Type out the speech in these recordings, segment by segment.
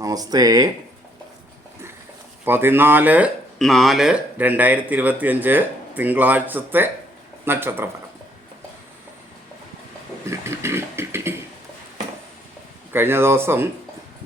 നമസ്തേ. പതിനാല് നാല് രണ്ടായിരത്തി ഇരുപത്തിയഞ്ച് തിങ്കളാഴ്ചത്തെ നക്ഷത്രഫലം. കഴിഞ്ഞ ദിവസം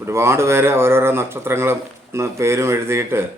ഒരുപാട് പേര് ഓരോരോ നക്ഷത്രങ്ങളും പേരും എഴുതിയിട്ട്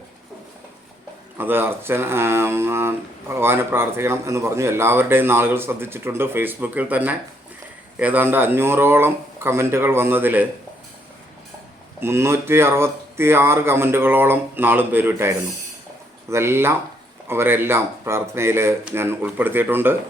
അത് അർച്ചന ഭഗവാനെ പ്രാർത്ഥിക്കണം എന്ന് പറഞ്ഞു. എല്ലാവരുടെയും നാളുകൾ ശ്രദ്ധിച്ചിട്ടുണ്ട്. ഫേസ്ബുക്കിൽ തന്നെ ഏതാണ്ട് അഞ്ഞൂറോളം കമന്റുകൾ വന്നതിൽ മുന്നൂറ്റി അറുപത്തി ആറ് കമന്റുകളോളം നാളും പേരുവിട്ടായിരുന്നു. അതെല്ലാം അവരെല്ലാം പ്രാർത്ഥനയിൽ ഞാൻ ഉൾപ്പെടുത്തിയിട്ടുണ്ട്.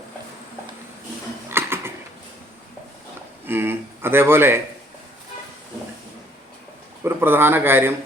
അതേപോലെ ഒരു പ്രധാന കാര്യം.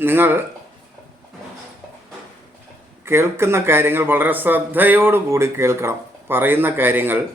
നിങ്ങൾ കേൾക്കുന്ന കാര്യങ്ങൾ വളരെ ശ്രദ്ധയോടുകൂടി കേൾക്കണം. പറയുന്ന കാര്യങ്ങൾ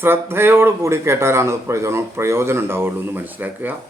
ശ്രദ്ധയോടുകൂടി കേട്ടാലാണ് പ്രയോജനം പ്രയോജനം ഉണ്ടാവുള്ളൂ എന്ന് മനസ്സിലാക്കുക.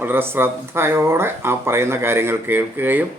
വളരെ ശ്രദ്ധയോടെ ആ പറയുന്ന കാര്യങ്ങൾ കേൾക്കുകയും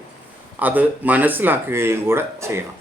അത് മനസ്സിലാക്കുകയും കൂടെ ചെയ്യണം.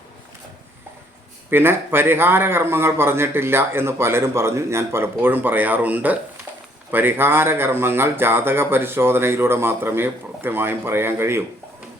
പിന്നെ പരിഹാര കർമ്മങ്ങൾ പറഞ്ഞിട്ടില്ല എന്ന് പലരും പറഞ്ഞു. ഞാൻ പലപ്പോഴും പറയാറുണ്ട് പരിഹാര കർമ്മങ്ങൾ ജാതക പരിശോധനയിലൂടെ മാത്രമേ കൃത്യമായും പറയാൻ കഴിയൂ.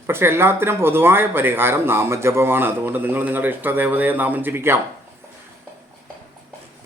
പക്ഷെ എല്ലാത്തിനും പൊതുവായ പരിഹാരം നാമജപമാണ്. അതുകൊണ്ട് നിങ്ങൾ നിങ്ങളുടെ ഇഷ്ടദേവതയെ നാമം ജപിക്കാം.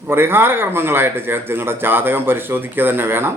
പരിഹാര കർമ്മങ്ങളായിട്ട് ചേർത്ത് നിങ്ങളുടെ ജാതകം പരിശോധിക്കുക തന്നെ വേണം.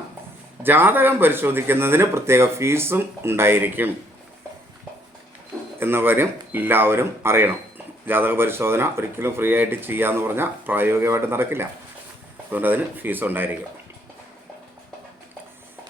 ജാതകം പരിശോധിക്കുന്നതിന് പ്രത്യേക ഫീസും ഉണ്ടായിരിക്കും എന്നവരും എല്ലാവരും അറിയണം. ജാതക പരിശോധന ഒരിക്കലും ഫ്രീ ആയിട്ട് ചെയ്യാന്ന് പറഞ്ഞാൽ പ്രായോഗികമായിട്ട് നടക്കില്ല. അതുകൊണ്ട് അതിന് ഫീസ് ഉണ്ടായിരിക്കും.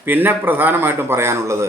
പിന്നെ പ്രധാനമായിട്ടും പറയാനുള്ളത്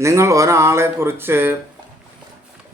നിങ്ങൾ ഒരാളെക്കുറിച്ച്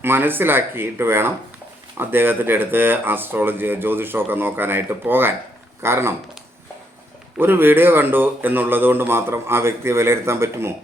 മനസ്സിലാക്കിയിട്ട് വേണം അദ്ദേഹത്തിന്റെ അടുത്ത് ആസ്ട്രോളജി ജ്യോതിഷമൊക്കെ നോക്കാനായിട്ട് പോകാൻ. കാരണം ഒരു വീഡിയോ കണ്ടു എന്നുള്ളതുകൊണ്ട് മാത്രം ആ വ്യക്തിയെ വിലയിരുത്താൻ പറ്റുമോ?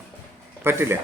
പറ്റില്ല.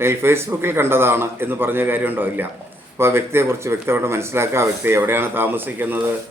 അല്ലെങ്കിൽ ഫേസ്ബുക്കിൽ കണ്ടതാണ് എന്ന് പറഞ്ഞ കാര്യമുണ്ടോ? ഇല്ല. അപ്പോൾ ആ വ്യക്തിയെക്കുറിച്ച് വ്യക്തമായിട്ട് മനസ്സിലാക്കുക ആ വ്യക്തി എവിടെയാണ് താമസിക്കുന്നത്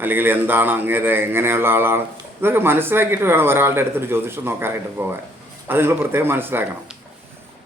അല്ലെങ്കിൽ എന്താണ് അങ്ങനെ എങ്ങനെയുള്ള ആളാണ്? ഇതൊക്കെ മനസ്സിലാക്കിയിട്ട് വേണം ഒരാളുടെ അടുത്തൊരു ജ്യോതിഷം നോക്കാനായിട്ട് പോകാൻ. അത് നിങ്ങൾ പ്രത്യേകം മനസ്സിലാക്കണം.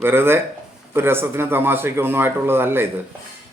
വെറുതെ ഒരു രസത്തിനും തമാശയ്ക്കും ഒന്നുമായിട്ടുള്ളതല്ല ഇത്.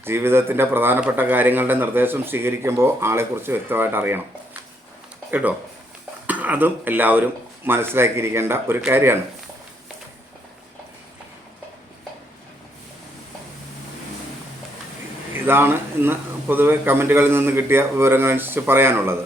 ജീവിതത്തിന്റെ പ്രധാനപ്പെട്ട കാര്യങ്ങളുടെ നിർദ്ദേശം സ്വീകരിക്കുമ്പോൾ ആളെക്കുറിച്ച് വ്യക്തമായിട്ട് അറിയണം. കേട്ടോ? അതും എല്ലാവരും മനസ്സിലാക്കിയിരിക്കേണ്ട ഒരു കാര്യമാണ്. ഇതാണ് ഇന്ന് പൊതുവെ കമന്റുകളിൽ നിന്ന് കിട്ടിയ വിവരങ്ങൾ അനുസരിച്ച് പറയാനുള്ളത്.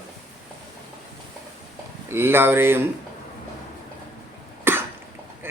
എല്ലാവരെയും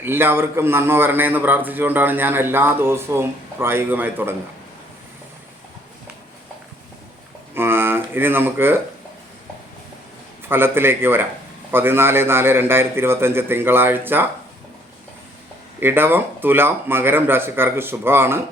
എല്ലാവർക്കും നന്മ വരണേ എന്ന് പ്രാർത്ഥിച്ചുകൊണ്ടാണ് ഞാൻ എല്ലാ ദിവസവും പ്രായോഗികമായി തുടങ്ങുക. ഇനി നമുക്ക് ഫലത്തിലേക്ക് വരാം. പതിനാല് നാല് രണ്ടായിരത്തി ഇരുപത്തഞ്ച് തിങ്കളാഴ്ച ഇടവം തുലാം മകരം രാശിക്കാർക്ക് ശുഭമാണ്.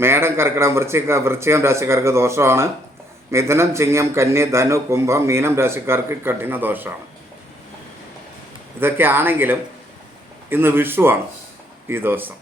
മേടം കർക്കിടം വൃശ്ചിക വൃശ്ചികം രാശിക്കാർക്ക് ദോഷമാണ്. മിഥുനം ചിങ്ങം കന്നി ധനു കുംഭം മീനം രാശിക്കാർക്ക് കഠിന ദോഷമാണ്. ഇതൊക്കെ ആണെങ്കിലും ഇന്ന് വിഷുവാണ് ഈ ദിവസം.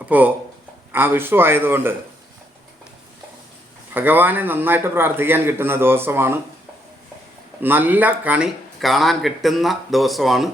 അപ്പോൾ ആ വിഷു ആയതുകൊണ്ട് ഭഗവാനെ നന്നായിട്ട് പ്രാർത്ഥിക്കാൻ കിട്ടുന്ന ദിവസമാണ്. നല്ല കണി കാണാൻ കിട്ടുന്ന ദിവസമാണ്.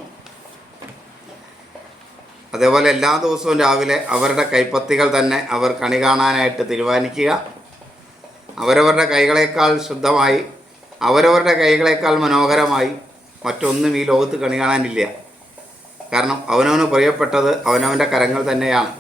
അതേപോലെ എല്ലാ ദിവസവും രാവിലെ അവരുടെ കൈപ്പത്തികൾ തന്നെ അവർ കണി കാണാനായിട്ട് തീരുമാനിക്കുക. അവരവരുടെ കൈകളേക്കാൾ ശുദ്ധമായി അവരവരുടെ കൈകളേക്കാൾ മനോഹരമായി മറ്റൊന്നും ഈ ലോകത്ത് കണി കാണാനില്ല. കാരണം അവനവന് പ്രിയപ്പെട്ടത് അവനവന്റെ കരങ്ങൾ തന്നെയാണ്.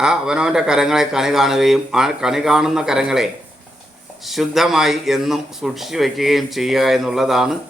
ആ അവനവന്റെ കരങ്ങളെ കണി കാണുകയും ആ കണി കാണുന്ന കരങ്ങളെ ശുദ്ധമായി എന്നും സൂക്ഷിച്ചു വയ്ക്കുകയും ചെയ്യുക എന്നുള്ളതാണ്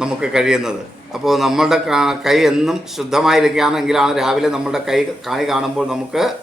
നമുക്ക് കഴിയുന്നത്. അപ്പോൾ നമ്മളുടെ കൈ എന്നും ശുദ്ധമായിരിക്കുകയാണെങ്കിലാണ് രാവിലെ നമ്മളുടെ കൈ കായ് കാണുമ്പോൾ നമുക്ക്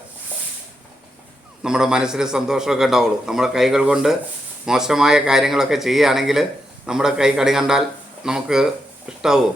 നമ്മുടെ മനസ്സിന് സന്തോഷമൊക്കെ ഉണ്ടാവുള്ളൂ. നമ്മുടെ കൈകൾ കൊണ്ട് മോശമായ കാര്യങ്ങളൊക്കെ ചെയ്യുകയാണെങ്കിൽ നമ്മുടെ കൈ കണി കണ്ടാൽ നമുക്ക് ഇഷ്ടാവുമോ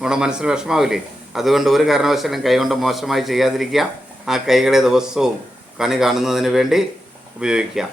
നമ്മുടെ മനസ്സിന് വിഷമാവില്ലേ? അതുകൊണ്ട് ഒരു കാരണവശാലും കൈ കൊണ്ട് മോശമായി ചെയ്യാതിരിക്കുക. ആ കൈകളെ ദിവസവും കണി കാണുന്നതിന് വേണ്ടി ഉപയോഗിക്കുക.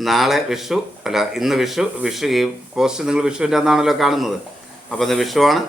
നാളെ വിഷു അല്ല ഇന്ന് വിഷു വിഷു ഈ പോസ്റ്റ് നിങ്ങൾ വിഷുവിന്റെ അന്നാണല്ലോ കാണുന്നത്. അപ്പോൾ ഇന്ന് വിഷുവാണ്.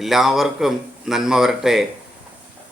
എല്ലാവർക്കും നന്മ വരട്ടെ.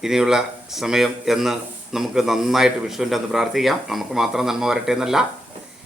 ഇനിയുള്ള സമയം എന്ന് നമുക്ക് നന്നായിട്ട് വിഷുവിന്റെ അന്ന് പ്രാർത്ഥിക്കാം. നമുക്ക് മാത്രം നന്മ വരട്ടെ എന്നല്ല.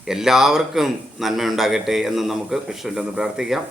എല്ലാവർക്കും നന്മയുണ്ടാകട്ടെ എന്ന് നമുക്ക് വിഷുവിന്റെ അന്ന് പ്രാർത്ഥിക്കാം.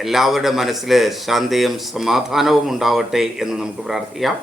എല്ലാവരുടെ മനസ്സിൽ ശാന്തിയും സമാധാനവും ഉണ്ടാവട്ടെ എന്ന് നമുക്ക് പ്രാർത്ഥിക്കാം.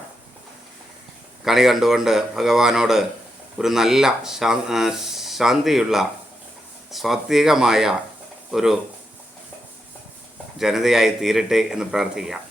കണി കണ്ടുകൊണ്ട് ഭഗവാനോട് ഒരു നല്ല ശാന്തിയുള്ള സാത്വികമായ ഒരു ജനതയായി തീരട്ടെ എന്ന് പ്രാർത്ഥിക്കാം.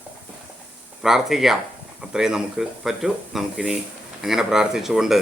പ്രാർത്ഥിക്കാം. അത്രയും നമുക്ക് പറ്റൂ. നമുക്കിനി അങ്ങനെ പ്രാർത്ഥിച്ചുകൊണ്ട്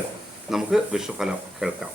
നമുക്ക് വിഷുഫലം കേൾക്കാം.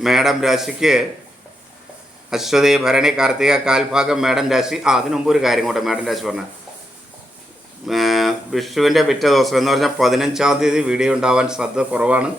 മേടം രാശിക്ക് അശ്വതി ഭരണി കാർത്തിക കാൽഭാഗം മേടം രാശി. ആ അതിനുമുമ്പ് ഒരു കാര്യം കൂടെ മേടം രാശി പറഞ്ഞ വിഷുവിന്റെ പിറ്റേ ദിവസം എന്ന് പറഞ്ഞാൽ പതിനഞ്ചാം തീയതി വീഡിയോ ഉണ്ടാവാൻ സാധ്യത കുറവാണ്.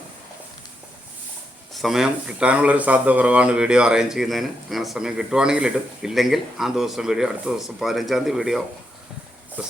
സമയം കിട്ടാനുള്ളൊരു സാധ്യത കുറവാണ് വീഡിയോ അറേഞ്ച് ചെയ്യുന്നതിന്. അങ്ങനെ സമയം കിട്ടുവാണെങ്കിൽ ഇടും. ഇല്ലെങ്കിൽ ആ ദിവസം വീഡിയോ അടുത്ത ദിവസം പതിനഞ്ചാം തീയതി വീഡിയോ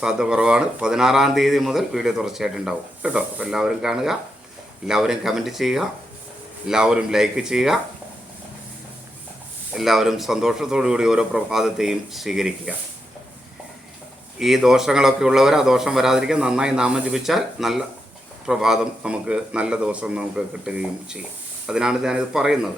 സാധ്യത കുറവാണ്. പതിനാറാം തീയതി മുതൽ വീഡിയോ തുടർച്ചയായിട്ട് ഉണ്ടാവും. കേട്ടോ? അപ്പോൾ എല്ലാവരും കാണുക. എല്ലാവരും കമന്റ് ചെയ്യുക. എല്ലാവരും ലൈക്ക് ചെയ്യുക. എല്ലാവരും സന്തോഷത്തോടു കൂടി ഓരോ പ്രഭാതത്തെയും സ്വീകരിക്കുക. ഈ ദോഷങ്ങളൊക്കെ ഉള്ളവർ ആ ദോഷം വരാതിരിക്കാൻ നന്നായി നാമം ജപിച്ചാൽ നല്ല പ്രഭാതം നമുക്ക് നല്ല ദിവസം നമുക്ക് കിട്ടുകയും ചെയ്യും. അതിനാണ് ഞാനിത് പറയുന്നത്.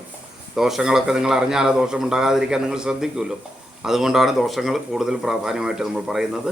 ദോഷങ്ങളൊക്കെ നിങ്ങൾ അറിഞ്ഞാൽ ആ ദോഷം ഉണ്ടാകാതിരിക്കാൻ നിങ്ങൾ ശ്രദ്ധിക്കുമല്ലോ. അതുകൊണ്ടാണ് ദോഷങ്ങൾ കൂടുതൽ പ്രാധാന്യമായിട്ട് നമ്മൾ പറയുന്നത്.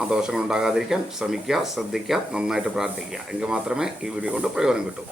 ആ ദോഷങ്ങൾ ഉണ്ടാകാതിരിക്കാൻ ശ്രമിക്കുക ശ്രദ്ധിക്കുക നന്നായിട്ട് പ്രാർത്ഥിക്കുക. എങ്കിൽ മാത്രമേ ഈ വീഡിയോ കൊണ്ട് പ്രയോജനം കിട്ടൂ.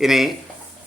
ഇനി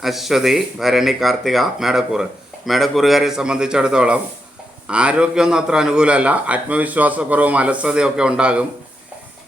അശ്വതി ഭരണി കാർത്തിക മേടക്കൂറ്. മേടക്കൂറുകാരെ സംബന്ധിച്ചിടത്തോളം ആരോഗ്യമൊന്നും അത്ര അനുകൂലമല്ല. ആത്മവിശ്വാസക്കുറവും അലസതയൊക്കെ ഉണ്ടാകും.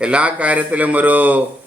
എല്ലാ കാര്യത്തിലും ഒരു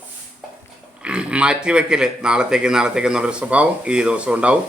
മാറ്റിവെക്കൽ നാളത്തേക്ക് നാളത്തേക്ക് എന്നുള്ളൊരു സ്വഭാവം ഈ ദിവസം ഉണ്ടാവും.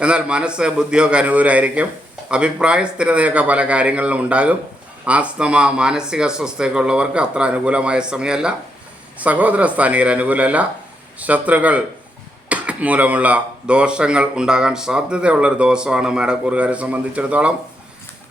എന്നാൽ മനസ്സ് ബുദ്ധിയൊക്കെ അനുകൂലമായിരിക്കും. അഭിപ്രായ സ്ഥിരതയൊക്കെ പല കാര്യങ്ങളിലും ഉണ്ടാകും. ആസ്തമ മാനസിക അസ്വസ്ഥയൊക്കെ ഉള്ളവർക്ക് അത്ര അനുകൂലമായ സമയമല്ല. സഹോദര സ്ഥാനികർ അനുകൂലമല്ല. ശത്രുക്കൾ മൂലമുള്ള ദോഷങ്ങൾ ഉണ്ടാകാൻ സാധ്യതയുള്ളൊരു ദിവസമാണ് മേടക്കൂറുകാരെ സംബന്ധിച്ചിടത്തോളം.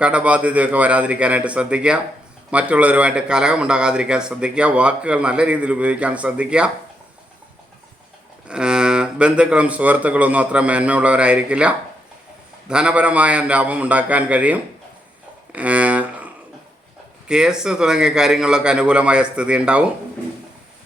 കടബാധ്യതയൊക്കെ വരാതിരിക്കാനായിട്ട് ശ്രദ്ധിക്കുക. മറ്റുള്ളവരുമായിട്ട് കലഹം ഉണ്ടാകാതിരിക്കാൻ ശ്രദ്ധിക്കുക. വാക്കുകൾ നല്ല രീതിയിൽ ഉപയോഗിക്കാൻ ശ്രദ്ധിക്കുക. ബന്ധുക്കളും സുഹൃത്തുക്കളും ഒന്നും അത്ര മേന്മയുള്ളവരായിരിക്കില്ല. ധനപരമായ ലാഭം ഉണ്ടാക്കാൻ കഴിയും. കേസ് തുടങ്ങിയ കാര്യങ്ങളിലൊക്കെ അനുകൂലമായ സ്ഥിതി ഉണ്ടാവും.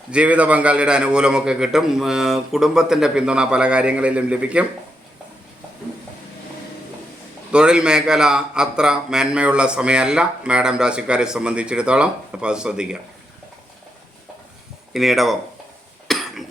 ജീവിത പങ്കാളിയുടെ അനുകൂലമൊക്കെ കിട്ടും. കുടുംബത്തിന്റെ പിന്തുണ പല കാര്യങ്ങളിലും ലഭിക്കും. തൊഴിൽ മേഖല അത്ര മേന്മയുള്ള സമയമല്ല. മാഡം രാശിക്കാരെ സംബന്ധിച്ചിടത്തോളം അപ്പോൾ അത് ശ്രദ്ധിക്കാം ഇനി ഇടവം.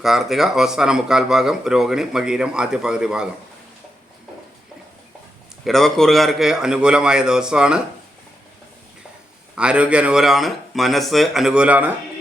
കാർത്തിക അവസാന മുക്കാൽ ഭാഗം രോഹിണി മകീരം ആദ്യ പകുതി ഭാഗം. ഇടവക്കൂറുകാർക്ക് അനുകൂലമായ ദിവസമാണ്. ആരോഗ്യ അനുകൂലമാണ്. മനസ്സ് അനുകൂലമാണ്.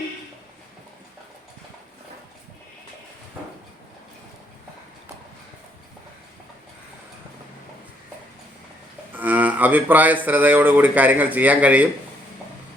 അഭിപ്രായ സ്ഥിരതയോടുകൂടി കാര്യങ്ങൾ ചെയ്യാൻ കഴിയും.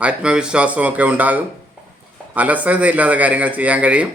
ആത്മവിശ്വാസമൊക്കെ ഉണ്ടാകും. അലസതയില്ലാതെ കാര്യങ്ങൾ ചെയ്യാൻ കഴിയും.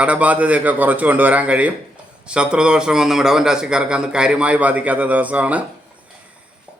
കടബാധ്യതയൊക്കെ കുറച്ച് കൊണ്ടുവരാൻ കഴിയും. ശത്രുദോഷമൊന്നും ഇടവൻ രാശിക്കാർക്ക് അന്ന് കാര്യമായി ബാധിക്കാത്ത ദിവസമാണ്.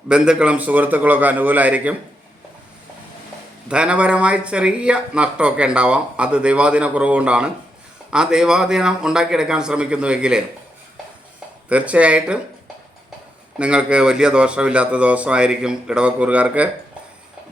ബന്ധുക്കളും സുഹൃത്തുക്കളൊക്കെ അനുകൂലമായിരിക്കും ധനപരമായി ചെറിയ നഷ്ടമൊക്കെ ഉണ്ടാവാം. അത് ദൈവാധീന കുറവുകൊണ്ടാണ് ആ ദൈവാധീനം ഉണ്ടാക്കിയെടുക്കാൻ ശ്രമിക്കുന്നുവെങ്കിൽ തീർച്ചയായിട്ടും നിങ്ങൾക്ക് വലിയ ദോഷമില്ലാത്ത ദിവസമായിരിക്കും ഇടവക്കൂറുകാർക്ക്.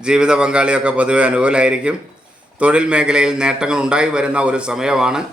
ജീവിത പങ്കാളിയൊക്കെ പൊതുവെ അനുകൂലമായിരിക്കും തൊഴിൽ മേഖലയിൽ നേട്ടങ്ങൾ ഉണ്ടായി വരുന്ന ഒരു സമയമാണ്.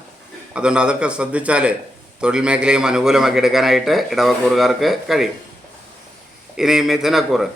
അതുകൊണ്ട് അതൊക്കെ ശ്രദ്ധിച്ചാൽ തൊഴിൽ മേഖലയും അനുകൂലമാക്കി എടുക്കാനായിട്ട് ഇടവക്കൂറുകാർക്ക് കഴിയും. ഇനി മിഥുനക്കൂറ്.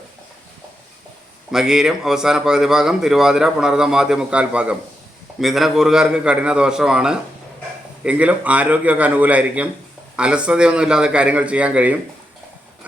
മകീരം അവസാന പകുതി ഭാഗം തിരുവാതിര പുണർതം ആദ്യ മുക്കാൽ ഭാഗം. മിഥുനക്കൂറുകാർക്ക് കഠിന ദോഷമാണ്. എങ്കിലും ആരോഗ്യമൊക്കെ അനുകൂലമായിരിക്കും അലസതയൊന്നുമില്ലാതെ കാര്യങ്ങൾ ചെയ്യാൻ കഴിയും.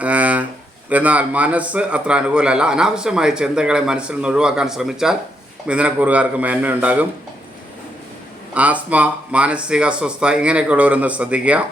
എന്നാൽ മനസ്സ് അത്ര അനുകൂലമല്ല. അനാവശ്യമായ ചിന്തകളെ മനസ്സിൽ നിന്ന് ഒഴിവാക്കാൻ ശ്രമിച്ചാൽ മിഥുനക്കൂറുകാർക്ക് മേന്മയുണ്ടാകും. ആസ്മ മാനസിക അസ്വസ്ഥ ഇങ്ങനെയൊക്കെയുള്ളവരൊന്ന് ശ്രദ്ധിക്കുക.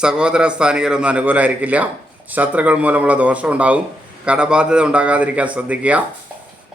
സഹോദര സ്ഥാനികരൊന്നും അനുകൂലമായിരിക്കില്ല. ശത്രുക്കൾ മൂലമുള്ള ദോഷം ഉണ്ടാവും കടബാധ്യത ഉണ്ടാകാതിരിക്കാൻ ശ്രദ്ധിക്കുക.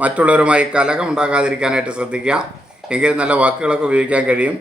മറ്റുള്ളവരുമായി കലകം ഉണ്ടാകാതിരിക്കാനായിട്ട് ശ്രദ്ധിക്കുക. എങ്കിൽ നല്ല വാക്കുകളൊക്കെ ഉപയോഗിക്കാൻ കഴിയും.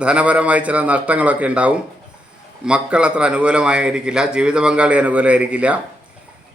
ധനപരമായി ചില നഷ്ടങ്ങളൊക്കെ ഉണ്ടാവും. മക്കൾ അത്ര അനുകൂലമായിരിക്കില്ല ജീവിത പങ്കാളി അനുകൂലമായിരിക്കില്ല.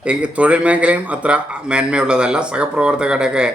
എങ്കിൽ തൊഴിൽ മേഖലയും അത്ര മേന്മയുള്ളതല്ല. സഹപ്രവർത്തകരുടെയൊക്കെ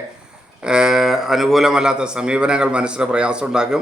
അനുകൂലമല്ലാത്ത സമീപനങ്ങൾ മനസ്സിന് പ്രയാസം ഉണ്ടാക്കും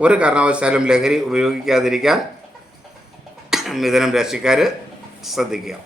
ഒരു കാരണവശാലും ലഹരി ഉപയോഗിക്കാതിരിക്കാൻ മിഥുനം രാശിക്കാർ ശ്രദ്ധിക്കുക.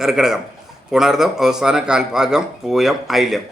കർക്കിടകം പുണർദം അവസാന കാൽഭാഗം പൂയം ഐല്യം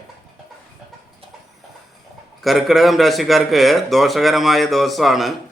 കർക്കിടകം രാശിക്കാർക്ക് ദോഷകരമായ ദിവസമാണ്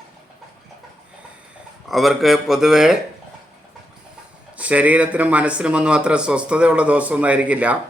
അവർക്ക് പൊതുവെ ശരീരത്തിനും മനസ്സിനുമൊന്നും അത്ര സ്വസ്ഥതയുള്ള ദിവസമൊന്നും ആയിരിക്കില്ല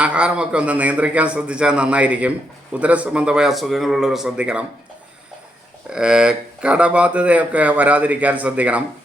ആഹാരമൊക്കെ ഒന്ന് നിയന്ത്രിക്കാൻ ശ്രദ്ധിച്ചാൽ നന്നായിരിക്കും. ഉദരസംബന്ധമായ അസുഖങ്ങളുള്ളവർ ശ്രദ്ധിക്കണം. കടബാധ്യതയൊക്കെ വരാതിരിക്കാൻ ശ്രദ്ധിക്കണം.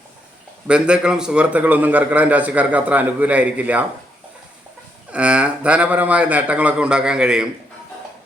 ബന്ധുക്കളും സുഹൃത്തുക്കളും ഒന്നും കർക്കിടകൻ രാശിക്കാർക്ക് അത്ര അനുകൂലമായിരിക്കില്ല. ധനപരമായ നേട്ടങ്ങളൊക്കെ ഉണ്ടാക്കാൻ കഴിയും.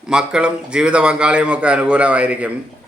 മക്കളും ജീവിത പങ്കാളിയുമൊക്കെ അനുകൂലമായിരിക്കും.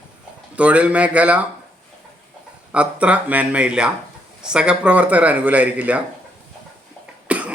തൊഴിൽ മേഖല അത്ര മേന്മയില്ല. സഹപ്രവർത്തകർ അനുകൂലമായിരിക്കില്ല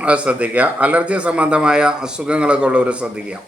അത് ശ്രദ്ധിക്കുക. അലർജി സംബന്ധമായ അസുഖങ്ങളൊക്കെ ഉള്ളവർ ശ്രദ്ധിക്കുക.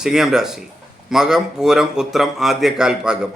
ചിങ്ങം രാശി. മകം പൂരം ഉത്രം ആദ്യ കാൽഭാഗം.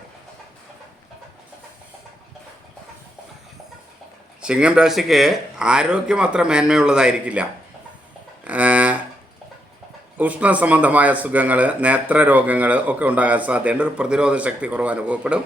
ചിങ്ങം രാശിക്ക് ആരോഗ്യം അത്ര മേന്മയുള്ളതായിരിക്കില്ല. ഉഷ്ണ സംബന്ധമായ അസുഖങ്ങൾ നേത്രരോഗങ്ങൾ ഒക്കെ ഉണ്ടാകാൻ സാധ്യതയുണ്ട്. ഒരു പ്രതിരോധ ശക്തി കുറവ് അനുഭവപ്പെടും.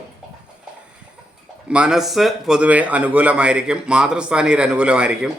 മനസ്സ് പൊതുവെ അനുകൂലമായിരിക്കും. മാതൃസ്ഥാനീയർ അനുകൂലമായിരിക്കും.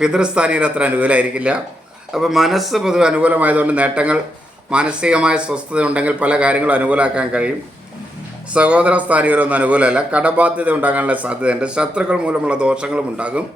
പിതൃസ്ഥാനീയർ അത്ര അനുകൂലമായിരിക്കില്ല. അപ്പോൾ മനസ്സ് പൊതുവെ അനുകൂലമായതുകൊണ്ട് നേട്ടങ്ങൾ മാനസികമായ സ്വസ്ഥത ഉണ്ടെങ്കിൽ പല കാര്യങ്ങളും അനുകൂലമാക്കാൻ കഴിയും. സഹോദര സ്ഥാനികരൊന്നും അനുകൂലമല്ല. കടബാധ്യത ഉണ്ടാകാനുള്ള സാധ്യതയുണ്ട്. ശത്രുക്കൾ മൂലമുള്ള ദോഷങ്ങളും ഉണ്ടാകും.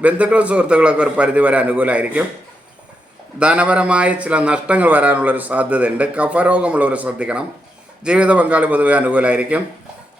ബന്ധുക്കളും സുഹൃത്തുക്കളൊക്കെ ഒരു പരിധിവരെ അനുകൂലമായിരിക്കും. ധനപരമായ ചില നഷ്ടങ്ങൾ വരാനുള്ളൊരു സാധ്യതയുണ്ട്. കഫരോഗമുള്ളവർ ശ്രദ്ധിക്കണം. ജീവിത പങ്കാളി പൊതുവെ അനുകൂലമായിരിക്കും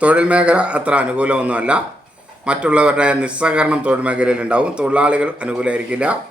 തൊഴിൽ മേഖല അത്ര അനുകൂലമൊന്നുമല്ല. മറ്റുള്ളവരുടെ നിസ്സഹകരണം തൊഴിൽ മേഖലയിൽ ഉണ്ടാവും. തൊഴിലാളികൾ അനുകൂലമായിരിക്കില്ല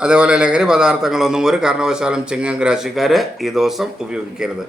അതേപോലെ ലഹരി പദാർത്ഥങ്ങളൊന്നും ഒരു കാരണവശാലും ചിങ്ങം രാശിക്കാർ ഈ ദിവസം ഉപയോഗിക്കരുത്.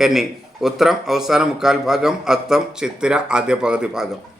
കന്നി ഉത്തരം അവസാന മുക്കാൽ ഭാഗം അത്തം ചിത്തിര ആദ്യ പകുതി ഭാഗം.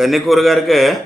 കന്നിക്കൂറുകാർക്ക്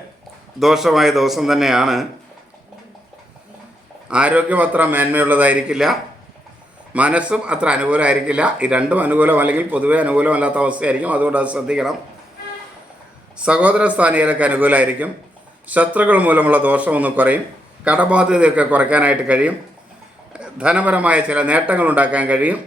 ദോഷമായ ദിവസം തന്നെയാണ്. ആരോഗ്യം അത്ര മേന്മയുള്ളതായിരിക്കില്ല. മനസ്സും അത്ര അനുകൂലമായിരിക്കില്ല. ഈ രണ്ടും അനുകൂലം അല്ലെങ്കിൽ പൊതുവെ അനുകൂലമല്ലാത്ത അവസ്ഥയായിരിക്കും. അതുകൊണ്ട് അത് ശ്രദ്ധിക്കണം. സഹോദര സ്ഥാനീയരൊക്കെ അനുകൂലമായിരിക്കും. ശത്രുക്കൾ മൂലമുള്ള ദോഷമൊന്ന് കുറയും. കടബാധ്യതയൊക്കെ കുറയ്ക്കാനായിട്ട് കഴിയും. ധനപരമായ ചില നേട്ടങ്ങൾ ഉണ്ടാക്കാൻ കഴിയും.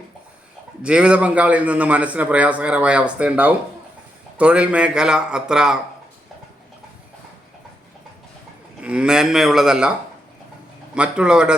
ജീവിത പങ്കാളിയിൽ നിന്ന് മനസ്സിന് പ്രയാസകരമായ അവസ്ഥയുണ്ടാവും. തൊഴിൽ മേഖല അത്ര മേന്മയുള്ളതല്ല. മറ്റുള്ളവരുടെ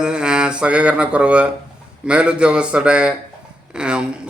സഹകരണക്കുറവ് മേലുദ്യോഗസ്ഥരുടെ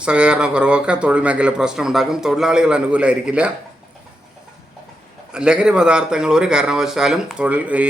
സഹകരണക്കുറവൊക്കെ തൊഴിൽ മേഖല പ്രശ്നമുണ്ടാക്കും. തൊഴിലാളികൾ അനുകൂലമായിരിക്കില്ല ലഹരി പദാർത്ഥങ്ങൾ ഒരു കാരണവശാലും തൊഴിൽ ഈ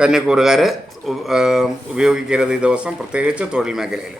കന്യക്കൂറുകാർ ഉപയോഗിക്കരുത് ഈ ദിവസം പ്രത്യേകിച്ച് തൊഴിൽ മേഖലയിൽ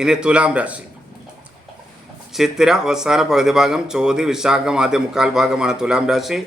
ഇനി തുലാം രാശി. ചിത്തിര അവസാന പകുതി ഭാഗം ചോതി വിശാഖം ആദ്യ മുക്കാൽ ഭാഗമാണ് തുലാം രാശി.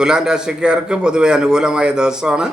തുലാം രാശിക്കാർക്ക് പൊതുവെ അനുകൂലമായ ദിവസമാണ്.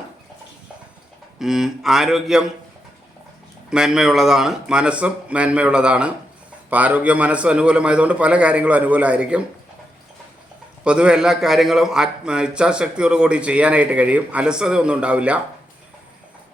ആരോഗ്യം മേന്മയുള്ളതാണ് മനസ്സും മേന്മയുള്ളതാണ്. അപ്പോൾ ആരോഗ്യം മനസ്സും അനുകൂലമായതുകൊണ്ട് പല കാര്യങ്ങളും അനുകൂലമായിരിക്കും. പൊതുവെ എല്ലാ കാര്യങ്ങളും ആത്മ ഇച്ഛാശക്തിയോടുകൂടി ചെയ്യാനായിട്ട് കഴിയും. അലസതയൊന്നും ഉണ്ടാവില്ല.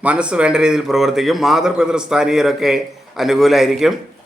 മനസ്സ് വേണ്ട രീതിയിൽ പ്രവർത്തിക്കും. മാതൃപിതൃസ്ഥാനീയരൊക്കെ അനുകൂലമായിരിക്കും.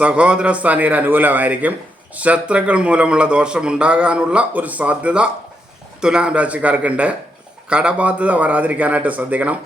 സഹോദര സ്ഥാനീയർ അനുകൂലമായിരിക്കും. ശത്രുക്കൾ മൂലമുള്ള ദോഷം ഉണ്ടാകാനുള്ള ഒരു സാധ്യത തുലാം രാശിക്കാർക്കുണ്ട്. കടബാധ്യത വരാതിരിക്കാനായിട്ട് ശ്രദ്ധിക്കണം.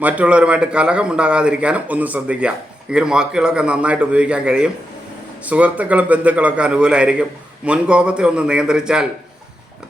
മറ്റുള്ളവരുമായിട്ട് കലഹം ഉണ്ടാകാതിരിക്കാനും ഒന്ന് ശ്രദ്ധിക്കുക. എങ്കിലും വാക്കുകളൊക്കെ നന്നായിട്ട് ഉപയോഗിക്കാൻ കഴിയും. സുഹൃത്തുക്കളും ബന്ധുക്കളൊക്കെ അനുകൂലമായിരിക്കും. മുൻകോപത്തെ ഒന്ന് നിയന്ത്രിച്ചാൽ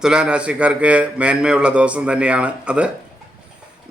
തുലാം രാശിക്കാർക്ക് മേന്മയുള്ള ദിവസം തന്നെയാണ് അത്.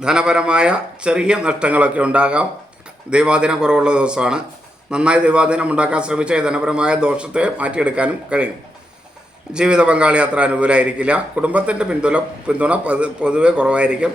ധനപരമായ ചെറിയ നഷ്ടങ്ങളൊക്കെ ഉണ്ടാകാം. ദൈവാധീനം കുറവുള്ള ദിവസമാണ്. നന്നായി ദൈവാധീനം ഉണ്ടാക്കാൻ ശ്രമിച്ച ധനപരമായ ദോഷത്തെ മാറ്റിയെടുക്കാനും കഴിയും. ജീവിത പങ്കാളി അത്ര അനുകൂലമായിരിക്കില്ല കുടുംബത്തിന്റെ പിന്തുണ പിന്തുണ പതു- പൊതുവെ കുറവായിരിക്കും.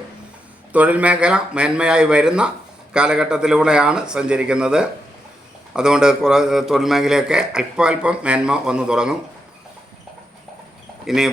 തൊഴിൽ മേഖല മേന്മയായി വരുന്ന കാലഘട്ടത്തിലൂടെയാണ് സഞ്ചരിക്കുന്നത്. അതുകൊണ്ട് കുറ തൊഴിൽ മേഖലയൊക്കെ അല്പാൽപ്പം അല്പം മേന്മ വന്നു തുടങ്ങും. ഇനി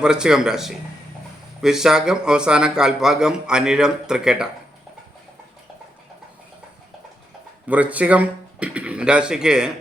വൃശ്ചികം രാശി. വിശാഖം അവസാന കാൽഭാഗം അനിഴം തൃക്കേട്ട. വൃശ്ചികം രാശിക്ക്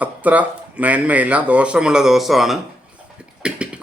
അത്ര മേന്മയില്ല ദോഷമുള്ള ദിവസമാണ്.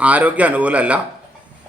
ആരോഗ്യം അനുകൂലമല്ല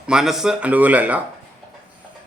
മനസ്സ് അനുകൂലമല്ല.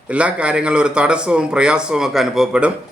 എല്ലാ കാര്യങ്ങളും ഒരു തടസ്സവും പ്രയാസവും ഒക്കെ അനുഭവപ്പെടും.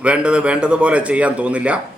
വേണ്ടത് വേണ്ടതുപോലെ ചെയ്യാൻ തോന്നില്ല.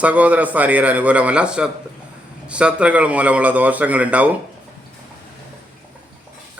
സഹോദര സ്ഥാനീയർ അനുകൂലമല്ല ശത് ശത്രുക്കൾ മൂലമുള്ള ദോഷങ്ങളുണ്ടാവും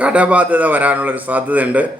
കടബാധ്യത വരാനുള്ളൊരു സാധ്യതയുണ്ട്.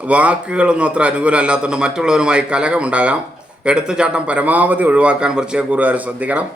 വാക്കുകളൊന്നും അത്ര അനുകൂലമല്ലാത്തതുകൊണ്ട് മറ്റുള്ളവരുമായി കലഹമുണ്ടാകാം. എടുത്തുചാട്ടം പരമാവധി ഒഴിവാക്കാൻ വൃശ്ചികക്കൂറുകാർ ശ്രദ്ധിക്കണം.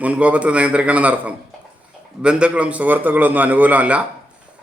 മുൻകോപത്തെ നിയന്ത്രിക്കണം എന്നർത്ഥം. ബന്ധുക്കളും സുഹൃത്തുക്കളൊന്നും അനുകൂലമല്ല.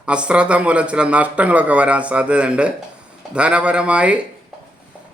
അശ്രദ്ധ മൂലം ചില നഷ്ടങ്ങളൊക്കെ വരാൻ സാധ്യതയുണ്ട്. ധനപരമായി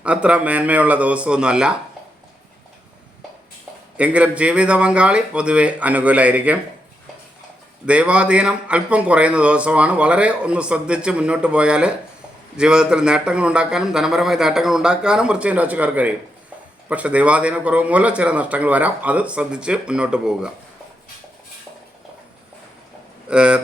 അത്ര മേന്മയുള്ള ദിവസമൊന്നുമല്ല. എങ്കിലും ജീവിത പങ്കാളി പൊതുവെ അനുകൂലമായിരിക്കും ദൈവാധീനം അല്പം കുറയുന്ന ദിവസമാണ്. വളരെ ഒന്ന് ശ്രദ്ധിച്ച് മുന്നോട്ട് പോയാൽ ജീവിതത്തിൽ നേട്ടങ്ങൾ ഉണ്ടാക്കാനും ധനപരമായ നേട്ടങ്ങൾ ഉണ്ടാക്കാനും വൃശ്ചിക രാശിക്കാർ കഴിയും. പക്ഷെ ദൈവാധീന കുറവ് മൂലം ചില നഷ്ടങ്ങൾ വരാം. അത് ശ്രദ്ധിച്ച് മുന്നോട്ട് പോവുക.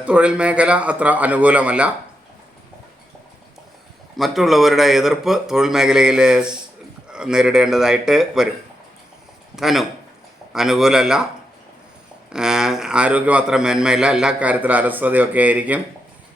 തൊഴിൽ മേഖല അത്ര അനുകൂലമല്ല. മറ്റുള്ളവരുടെ എതിർപ്പ് തൊഴിൽ മേഖലയിൽ നേരിടേണ്ടതായിട്ട് വരും. ധനു അനുകൂലമല്ല. ആരോഗ്യം അത്ര മേന്മയില്ല. എല്ലാ കാര്യത്തിലും അലസതയൊക്കെ ആയിരിക്കും.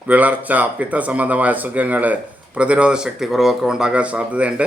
വിളർച്ച പിത്ത സംബന്ധമായ അസുഖങ്ങൾ പ്രതിരോധ ശക്തി കുറവൊക്കെ ഉണ്ടാകാൻ സാധ്യതയുണ്ട്.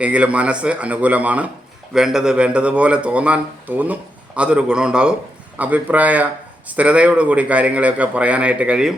എങ്കിലും മനസ്സ് അനുകൂലമാണ്. വേണ്ടത് വേണ്ടതുപോലെ തോന്നാൻ തോന്നും. അതൊരു ഗുണമുണ്ടാകും. അഭിപ്രായ സ്ഥിരതയോടുകൂടി കാര്യങ്ങളെയൊക്കെ പറയാനായിട്ട് കഴിയും.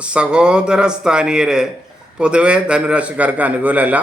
സഹോദര സ്ഥാനീയർ പൊതുവെ ധനുരാശിക്കാർക്ക് അനുകൂലമല്ല.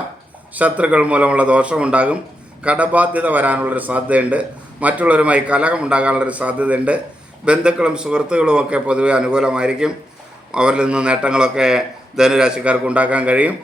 ശത്രുക്കൾ മൂലമുള്ള ദോഷമുണ്ടാകും കടബാധ്യത വരാനുള്ളൊരു സാധ്യതയുണ്ട്. മറ്റുള്ളവരുമായി കലഹം ഉണ്ടാകാനുള്ളൊരു സാധ്യതയുണ്ട്. ബന്ധുക്കളും സുഹൃത്തുക്കളും ഒക്കെ പൊതുവെ അനുകൂലമായിരിക്കും. അവരിൽ നിന്ന് നേട്ടങ്ങളൊക്കെ ധനുരാശിക്കാർക്ക് ഉണ്ടാക്കാൻ കഴിയും.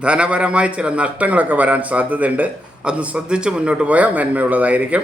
ധനപരമായി ചില നഷ്ടങ്ങളൊക്കെ വരാൻ സാധ്യതയുണ്ട്. അതൊന്ന് ശ്രദ്ധിച്ച് മുന്നോട്ട് പോയാൽ മേന്മയുള്ളതായിരിക്കും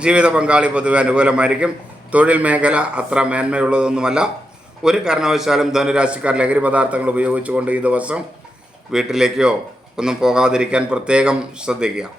ജീവിത പങ്കാളി പൊതുവെ അനുകൂലമായിരിക്കും. തൊഴിൽ മേഖല അത്ര മേന്മയുള്ളതൊന്നുമല്ല. ഒരു കാരണവശാലും ധനുരാശിക്കാർ ലഹരി പദാർത്ഥങ്ങൾ ഉപയോഗിച്ചുകൊണ്ട് ഈ ദിവസം വീട്ടിലേക്കോ ഒന്നും പോകാതിരിക്കാൻ പ്രത്യേകം ശ്രദ്ധിക്കുക.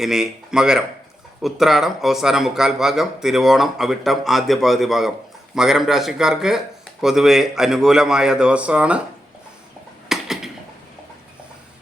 ഇനി മകരം. ഉത്രാടം അവസാന മുക്കാൽ ഭാഗം തിരുവോണം അവിട്ടം ആദ്യ പകുതി ഭാഗം. മകരം രാശിക്കാർക്ക് പൊതുവെ അനുകൂലമായ ദിവസമാണ്.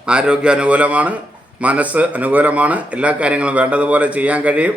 ആരോഗ്യം അനുകൂലമാണ് മനസ്സ് അനുകൂലമാണ് എല്ലാ കാര്യങ്ങളും വേണ്ടതുപോലെ ചെയ്യാൻ കഴിയും.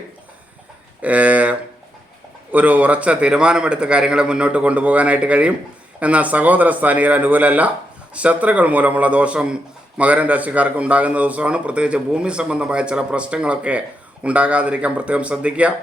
ഒരു ഉറച്ച തീരുമാനമെടുത്ത് കാര്യങ്ങളെ മുന്നോട്ട് കൊണ്ടുപോകാനായിട്ട് കഴിയും. എന്നാൽ സഹോദര സ്ഥാനികർ അനുകൂലമല്ല. ശത്രുക്കൾ മൂലമുള്ള ദോഷം മകരം രാശിക്കാർക്ക് ഉണ്ടാകുന്ന ദിവസമാണ്. പ്രത്യേകിച്ച് ഭൂമി സംബന്ധമായ ചില പ്രശ്നങ്ങളൊക്കെ ഉണ്ടാകാതിരിക്കാൻ പ്രത്യേകം ശ്രദ്ധിക്കുക.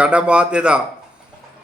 കടബാധ്യത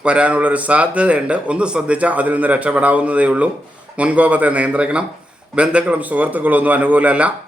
വരാനുള്ളൊരു സാധ്യതയുണ്ട്. ഒന്ന് ശ്രദ്ധിച്ചാൽ അതിൽ നിന്ന് രക്ഷപ്പെടാവുന്നതേ ഉള്ളൂ. മുൻകോപത്തെ നിയന്ത്രിക്കണം. ബന്ധുക്കളും സുഹൃത്തുക്കളും ഒന്നും അനുകൂലമല്ല.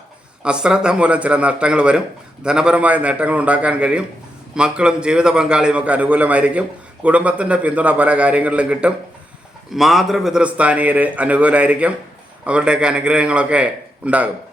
അശ്രദ്ധ മൂലം ചില നഷ്ടങ്ങൾ വരും. ധനപരമായ നേട്ടങ്ങൾ ഉണ്ടാക്കാൻ കഴിയും. മക്കളും ജീവിത പങ്കാളിയും ഒക്കെ അനുകൂലമായിരിക്കും. കുടുംബത്തിന്റെ പിന്തുണ പല കാര്യങ്ങളിലും കിട്ടും. മാതൃപിതൃസ്ഥാനീയർ അനുകൂലമായിരിക്കും. അവരുടെയൊക്കെ അനുഗ്രഹങ്ങളൊക്കെ ഉണ്ടാകും.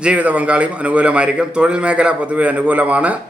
ജീവിത പങ്കാളിയും അനുകൂലമായിരിക്കും. തൊഴിൽ മേഖല പൊതുവെ അനുകൂലമാണ്.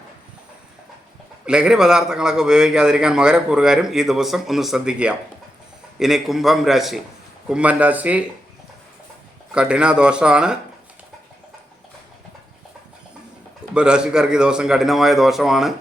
ലഹരി പദാർത്ഥങ്ങളൊക്കെ ഉപയോഗിക്കാതിരിക്കാൻ മകരക്കൂറുകാരും ഈ ദിവസം ഒന്ന് ശ്രദ്ധിക്കുക. ഇനി കുംഭം രാശി. കുംഭം രാശി കഠിന ദോഷമാണ്. കുംഭരാശിക്കാർക്ക് ഈ ദിവസം കഠിനമായ ദോഷമാണ്.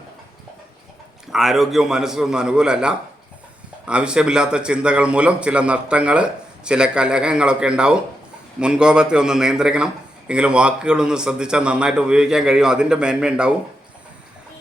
ആരോഗ്യവും മനസ്സും ഒന്നും അനുകൂലമല്ല. ആവശ്യമില്ലാത്ത ചിന്തകൾ മൂലം ചില നഷ്ടങ്ങൾ ചില കലഹങ്ങളൊക്കെ ഉണ്ടാവും. മുൻകോപത്തെ ഒന്ന് നിയന്ത്രിക്കണം. എങ്കിലും വാക്കുകളൊന്ന് ശ്രദ്ധിച്ചാൽ നന്നായിട്ട് ഉപയോഗിക്കാൻ കഴിയും. അതിന്റെ മേന്മയുണ്ടാവും.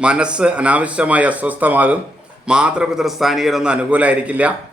മനസ്സ് അനാവശ്യമായി അസ്വസ്ഥമാകും. മാതൃപിതൃ സ്ഥാനികരൊന്നും അനുകൂലമായിരിക്കില്ല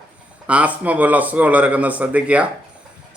ആസ്മ പോലുള്ള അസുഖമുള്ളവരൊക്കെ ഒന്ന് ശ്രദ്ധിക്കുക.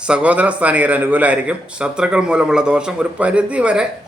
സഹോദര സ്ഥാനികർ അനുകൂലമായിരിക്കും ശത്രുക്കൾ മൂലമുള്ള ദോഷം ഒരു പരിധി വരെ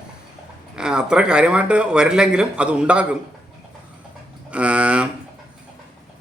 അത്ര കാര്യമായിട്ട് വരില്ലെങ്കിലും അത് ഉണ്ടാകും.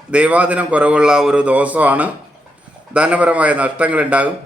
ദൈവാദിനം കുറവുള്ള ഒരു ദോഷമാണ്. ധനപരമായ നഷ്ടങ്ങളുണ്ടാകും.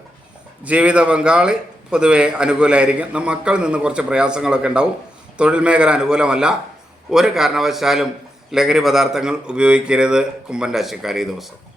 ജീവിത പങ്കാളി പൊതുവെ അനുകൂലമായിരിക്കും. നമ്മൾ മക്കളിൽ നിന്ന് കുറച്ച് പ്രയാസങ്ങളൊക്കെ ഉണ്ടാവും. തൊഴിൽ മേഖല അനുകൂലമല്ല. ഒരു കാരണവശാലും ലഹരി പദാർത്ഥങ്ങൾ ഉപയോഗിക്കരുത് കുംഭൻ രാശിക്കാർ ഈ ദിവസം.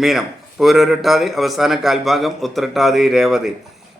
മീനം പൂരൊരുട്ടാതി അവസാന കാൽഭാഗം ഉത്രട്ടാതി രേവതി.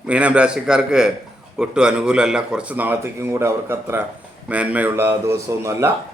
മീനം രാശിക്കാർക്ക് ഒട്ടും അനുകൂലമല്ല. കുറച്ച് നാളത്തേക്കും കൂടെ അവർക്ക് അത്ര മേന്മയുള്ള ദിവസമൊന്നുമല്ല.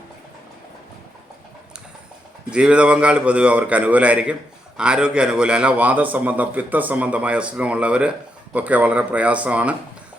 ജീവിത പങ്കാളി പൊതുവെ അവർക്ക് അനുകൂലമായിരിക്കും. ആരോഗ്യ അനുകൂലമല്ല. വാദസംബന്ധം പിത്തസംബന്ധമായ അസുഖമുള്ളവർ ഒക്കെ വളരെ പ്രയാസമാണ്.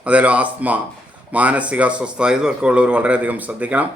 അതേപോലെ ആസ്മ മാനസിക അസ്വസ്ഥത ഇതൊക്കെ ഉള്ളവർ വളരെയധികം ശ്രദ്ധിക്കണം.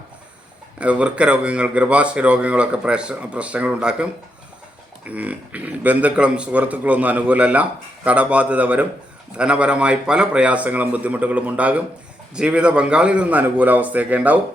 വൃക്കരോഗങ്ങൾ ഗർഭാശയ രോഗങ്ങളൊക്കെ പ്രശ്ന പ്രശ്നങ്ങളുണ്ടാക്കും. ഉണ്ടാക്കും ബന്ധുക്കളും സുഹൃത്തുക്കളും ഒന്നും അനുകൂലമല്ല. കടബാധ്യത വരും. ധനപരമായി പല പ്രയാസങ്ങളും ബുദ്ധിമുട്ടുകളും ഉണ്ടാകും. ജീവിത പങ്കാളിയിൽ നിന്ന് അനുകൂല അവസ്ഥയൊക്കെ ഉണ്ടാവും.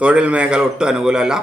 തൊഴിൽ മേഖല ഒട്ടും അനുകൂലമല്ല.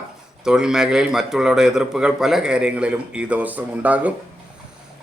തൊഴിൽ മേഖലയിൽ മറ്റുള്ളവരുടെ എതിർപ്പുകൾ പല കാര്യങ്ങളിലും ഈ ദിവസം ഉണ്ടാകും.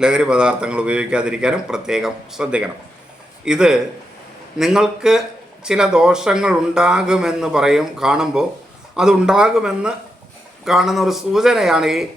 ലഹരി പദാർത്ഥങ്ങൾ ഉപയോഗിക്കാതിരിക്കാനും പ്രത്യേകം ശ്രദ്ധിക്കണം. ഇത് നിങ്ങൾക്ക് ചില ദോഷങ്ങൾ ഉണ്ടാകുമെന്ന് പറയും കാണുമ്പോൾ അതുണ്ടാകുമെന്ന് കാണുന്ന ഒരു സൂചനയാണ് ഈ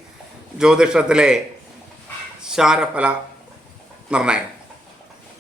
ജ്യോതിഷത്തിലെ ശാരഫല നിർണയം.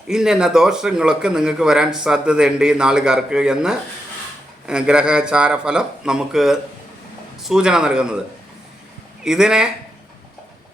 ഇന്ന ദോഷങ്ങളൊക്കെ നിങ്ങൾക്ക് വരാൻ സാധ്യതയുണ്ട് ഈ നാളുകാർക്ക് എന്ന് ഗ്രഹചാരഫലം നമുക്ക് സൂചന നൽകുന്നത്. ഇതിനെ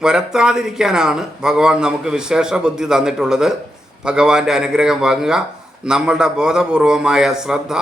വരുത്താതിരിക്കാനാണ് ഭഗവാൻ നമുക്ക് വിശേഷ ബുദ്ധി തന്നിട്ടുള്ളത്. ഭഗവാന്റെ അനുഗ്രഹം വാങ്ങുക നമ്മളുടെ ബോധപൂർവമായ ശ്രദ്ധ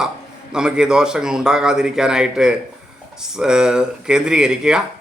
നമുക്ക് ഈ ദോഷങ്ങൾ ഉണ്ടാകാതിരിക്കാനായിട്ട് കേന്ദ്രീകരിക്കുക.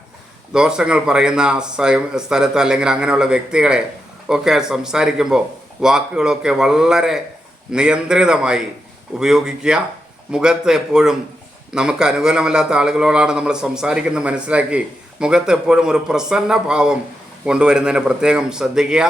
ദോഷങ്ങൾ പറയുന്ന സ്ഥ- സ്ഥലത്ത് അല്ലെങ്കിൽ അങ്ങനെയുള്ള വ്യക്തികളെ ഒക്കെ സംസാരിക്കുമ്പോൾ വാക്കുകളൊക്കെ വളരെ നിയന്ത്രിതമായി ഉപയോഗിക്കുക. മുഖത്ത് എപ്പോഴും നമുക്ക് അനുകൂലമല്ലാത്ത ആളുകളോടാണ് നമ്മൾ സംസാരിക്കുന്നത് മനസ്സിലാക്കി മുഖത്ത് എപ്പോഴും ഒരു പ്രസന്ന ഭാവം കൊണ്ടുവരുന്നതിന് പ്രത്യേകം ശ്രദ്ധിക്കുക.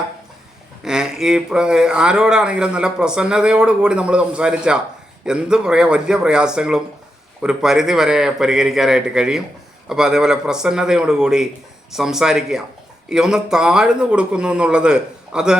ഈ ആരോടാണെങ്കിലും നല്ല പ്രസന്നതയോടുകൂടി നമ്മൾ സംസാരിച്ച എന്ത് പറയാ വലിയ പ്രയാസങ്ങളും ഒരു പരിധി വരെ പരിഹരിക്കാനായിട്ട് കഴിയും. അപ്പോൾ അതേപോലെ പ്രസന്നതയോടുകൂടി സംസാരിക്കുക. ഈ ഒന്ന് താഴ്ന്നു കൊടുക്കുന്നു എന്നുള്ളത് അത്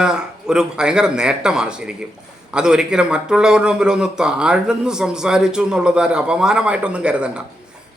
ഒരു ഭയങ്കര നേട്ടമാണ് ശരിക്കും. അത് ഒരിക്കലും മറ്റുള്ളവരുടെ മുമ്പിൽ ഒന്ന് താഴ്ന്നു സംസാരിച്ചു എന്നുള്ളത് ഒരു അപമാനമായിട്ടൊന്നും കരുതണ്ട.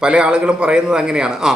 പല ആളുകളും പറയുന്നത് അങ്ങനെയാണ്. ആ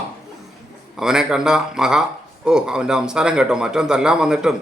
അവനെ കണ്ട മഹാ ഓ അവന്റെ സംസാരം കേട്ടോ മറ്റവൻ തല്ലാൻ വന്നിട്ടും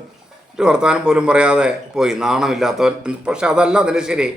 ഒരു വർത്താനം പോലും പറയാതെ പോയി നാണമില്ലാത്തവൻ. പക്ഷെ അതല്ല അതിന്റെ ശരി.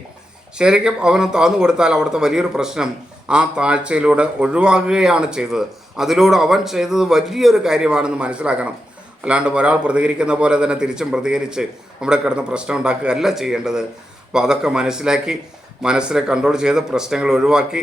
ശരിക്കും അവന് താന്നു കൊടുത്താൽ അവിടുത്തെ വലിയൊരു പ്രശ്നം ആ താഴ്ചയിലൂടെ ഒഴിവാക്കുകയാണ് ചെയ്തത്. അതിലൂടെ അവൻ ചെയ്തത് വലിയൊരു കാര്യമാണെന്ന് മനസ്സിലാക്കണം. അല്ലാണ്ട് ഒരാൾ പ്രതികരിക്കുന്ന പോലെ തന്നെ തിരിച്ചും പ്രതികരിച്ച് അവിടെ കിടന്ന് പ്രശ്നം ഉണ്ടാക്കുക അല്ല ചെയ്യേണ്ടത്. അപ്പോൾ അതൊക്കെ മനസ്സിലാക്കി മനസ്സിനെ കൺട്രോൾ ചെയ്ത് പ്രശ്നങ്ങൾ ഒഴിവാക്കി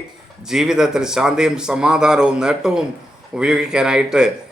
ജീവിതത്തിൽ ശാന്തിയും സമാധാനവും നേട്ടവും ഉപയോഗിക്കാനായിട്ട്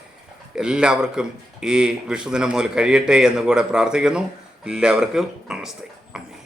എല്ലാവർക്കും ഈ വിഷുദിനം മുതൽ കഴിയട്ടെ എന്ന് കൂടെ പ്രാർത്ഥിക്കുന്നു. എല്ലാവർക്കും നമസ്തേ. അമ്മേ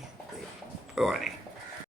ഭഗവാനെ.